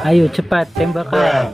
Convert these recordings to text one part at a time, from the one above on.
Ayo cepat tembakan.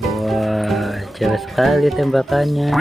Wah, jauh sekali tembakannya.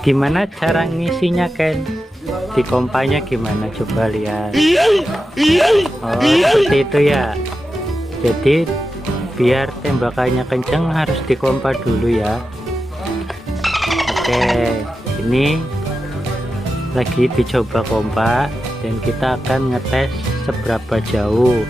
Gimana cara ngisinya Ken? Di kompanya gimana? Coba lihat. Oh, seperti itu ya. Jadi biar tembakannya kenceng harus dikompa dulu ya. Oke, ini lagi dicoba kompa dan kita akan ngetes seberapa jauh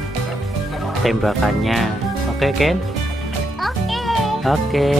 tembakannya. Oke, Ken? Oke. Oke.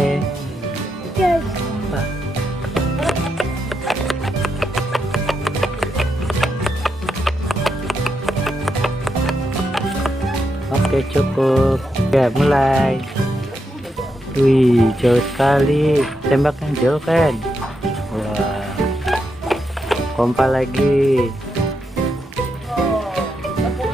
Yes. Oke cukup ya mulai Wih jauh sekali tembak yang jauh kan Wah kompa lagi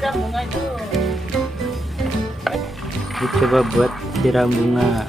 siram bunga itu buat siram bunga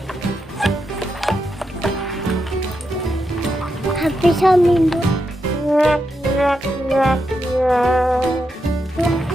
Habis minggu.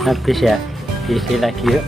habis ya isi lagi yuk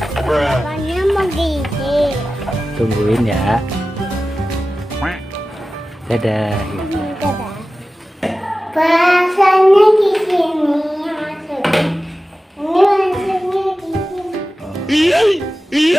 Bapaknya mau gizi. tungguin ya dadah Dadah. Bahasanya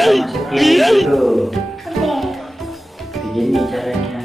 dulu Oke. begini caranya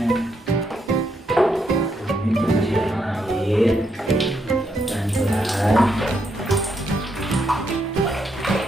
ini dimasukin air pelan-pelan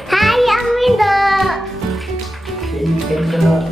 Hai Amindo. sini kendor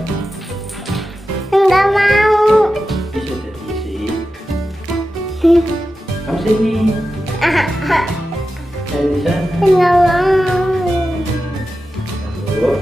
Enggak mau. sudah diisi kamu sini dari di sana Enggak mau. Lalu,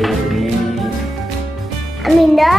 ini Amindo.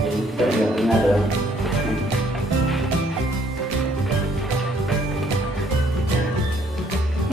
ini kita nggak kena dong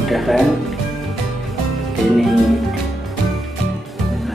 udah kan ini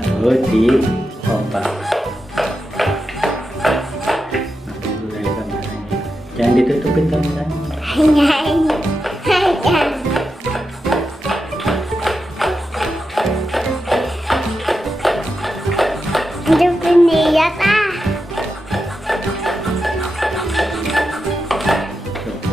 lalu di kompak jangan ditutupin kameranya Hanya ini. Hanya.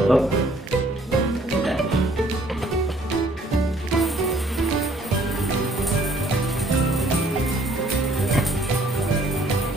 Udah.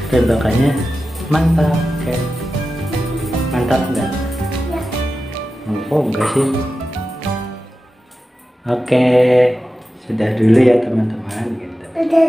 tembakannya mantap kan mantap enggak oh enggak sih oke sudah dulu ya teman-teman gitu Sudah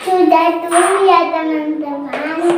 sudah dulu ya teman-teman.